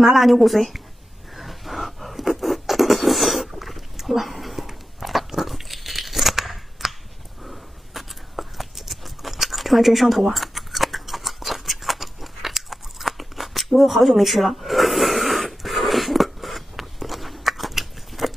麻辣牛骨髓，哇，这玩意真上头啊！我有好久没吃了，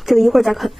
这个一会儿再啃。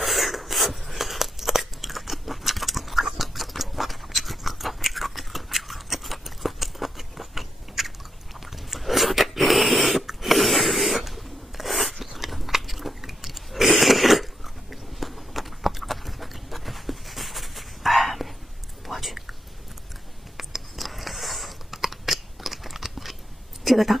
这个大，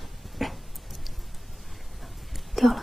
掉了。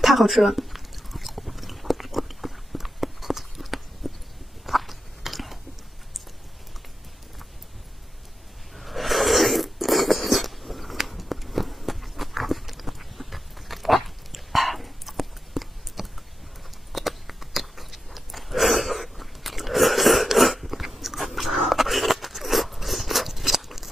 太好吃了。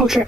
好吃，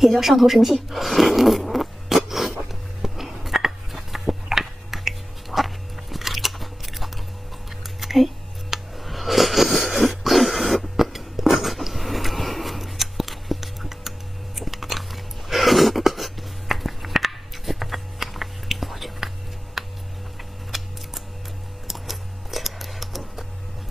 也叫上头神器。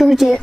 手机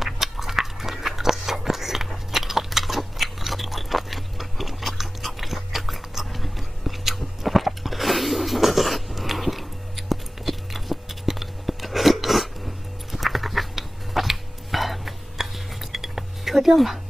车掉了。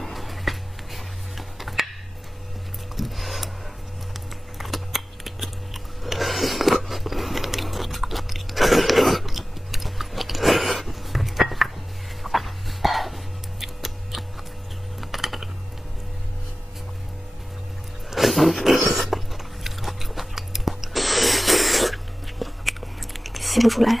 吸不出来呢。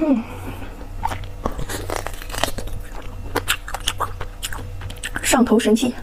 嗯，上头神器。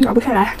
咬不下来。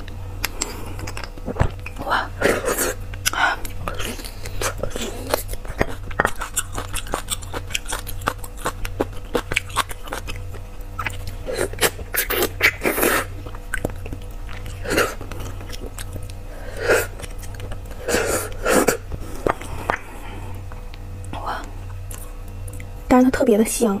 别的香。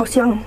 好香！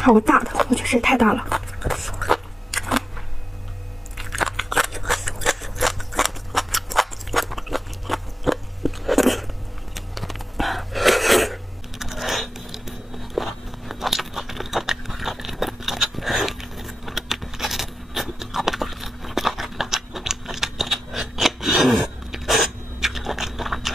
好大的，我觉得太大了。